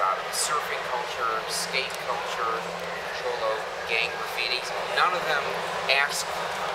out of surfing culture, skate culture, cholo, gang graffiti. None of them ask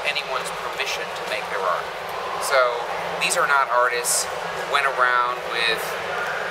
anyone's permission to make their art. So these are not artists who went around with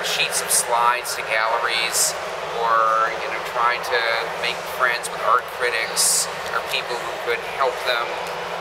sheets of slides to galleries or you know trying to make friends with art critics or people who could help them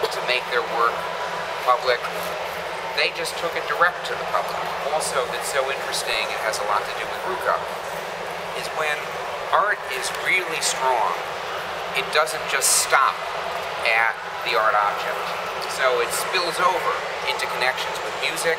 to make their work public. They just took it direct to the public. Also, that's so interesting, it has a lot to do with RVCA, is when art is really strong, it doesn't just stop at the art object. So it spills over into connections with music,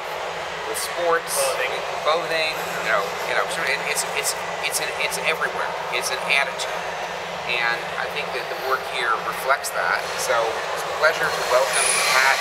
with sports, Clothing. clothing. You know, you know, it's it's it's an, it's everywhere. It's an attitude, and I think that the work here reflects that. So it's a pleasure to welcome Pat,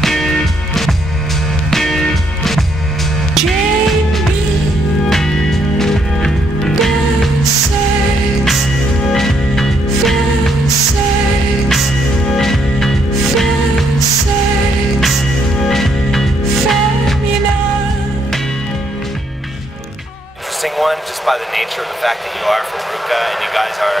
one, just by the nature of the fact that you are from RVCA and you guys are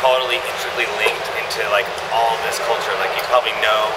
totally intricately linked into like all of this culture. Like you probably know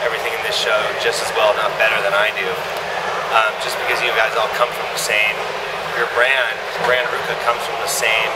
everything in this show just as well, not better than I do. Um, just because you guys all come from the same, your brand, brand RVCA comes from the same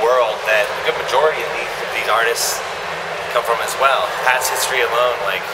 world that a good majority of these, of these artists come from as well. Pat's history alone, like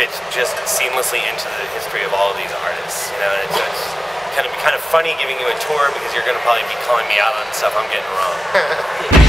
fits just seamlessly into the history of all of these artists. You know, and it's, it's kind of be kind of funny giving you a tour because you're going to probably be calling me out on stuff I'm getting wrong.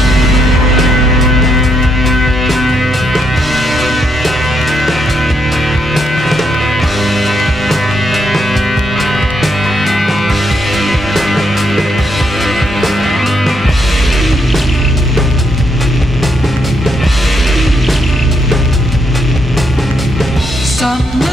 Some